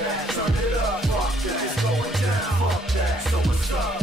Shut. Turn it up. Fuck that. It's going down. Fuck that. So what's up?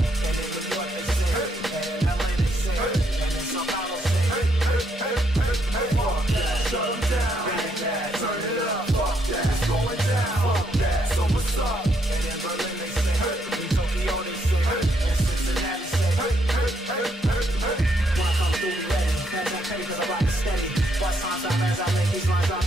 I make these lines, I'm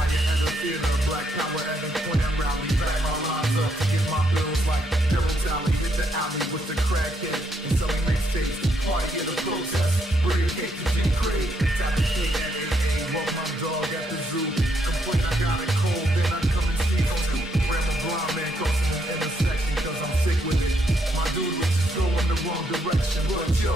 fire and the fear of black power and the point I'm rally back. My lines up, get my bills like Daryl Tally. Hit the alley with the crackhead and selling mixtapes. Party at the protest, breathe hate to Jim Craig. Tap the shit at 8 Walk my dog at the zoo. Complain I got a cold, then I come and see on you. Ram a blind man crossing the intersection cause I'm sick with it. My dude was going the wrong direction, but yo,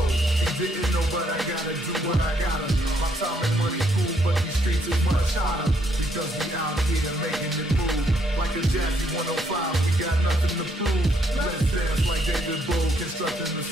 he didn't know what I gotta do, what I gotta. My time and money cool, but these streets too much hotter.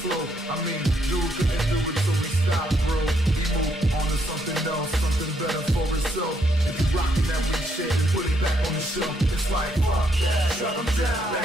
flow. I mean, dude couldn't do it so we stop, bro. We move on to something else, something better for itself. If you rockin' that weak shit, put it back on the shelf. It's like, fuck that, shut them down.